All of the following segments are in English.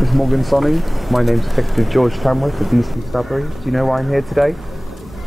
Miss Morgan Sonning, my name's Detective George Tamworth of East Stabbury. Do you know why I'm here today?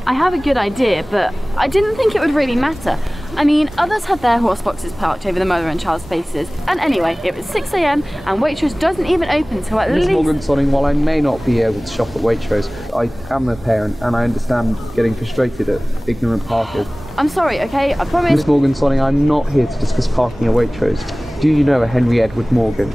I have a good idea, but I didn't think it would really matter. I mean, others had their horse boxes parked over the mother and child spaces. And anyway, it was 6am and Waitrose doesn't even open till at Miss least... Morgan Sonning, while I may not be able to shop at Waitrose, I am a parent and I understand getting frustrated at ignorant parkers. I'm sorry, okay? I promise... Miss Morgan Sonning, I'm not here to discuss parking at Waitrose. Do you know a Henry Edward Morgan?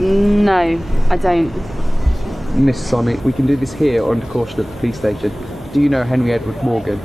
No, I don't. Miss Sonning, we can do this here or under caution at the police station. Do you know Henry Edward Morgan?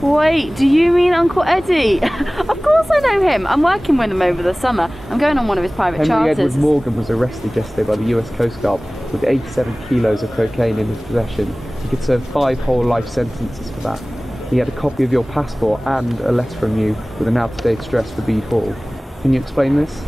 Wait, do you mean Uncle Eddie? of course I know him. I'm working with him over the summer. I'm going on one of his private Henry charters. Edward Morgan was arrested yesterday by the US Coast Guard with 87 kilos of cocaine in his possession. He could serve five whole life sentences for that. He had a copy of your passport and a letter from you with an out-of-date address for Bede Hall. Can you explain this?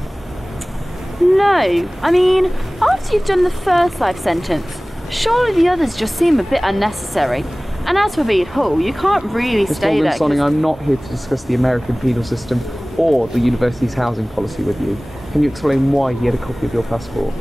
No, I mean, after you've done the first life sentence, surely the others just seem a bit unnecessary. And as for Bede Hall, you can't really Miss stay Morgan there. Sonning, I'm not here to discuss the American penal system or the university's housing policy with you. Can you explain why he had a copy of your passport?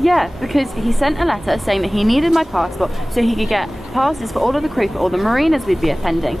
Yeah, because he sent a letter saying that he needed my passport so he could get passes for all of the crew for all the marinas we'd be attending.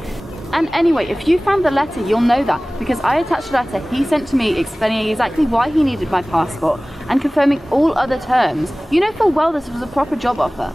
And anyway, if you found the letter, you'll know that because I attached a letter he sent to me explaining exactly why he needed my passport and confirming all other terms. You know full well this was a proper job offer.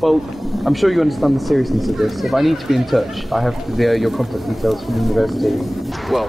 Well, I'm sure you understand the seriousness of this. If I need to be in touch, I have the, your contact details from the university. Well,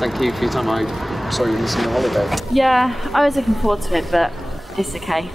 thank you for your time. I'm sorry you're missing the holiday. Yeah, I was looking forward to it, but it's okay.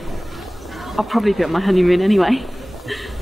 I'll probably be on my honeymoon anyway.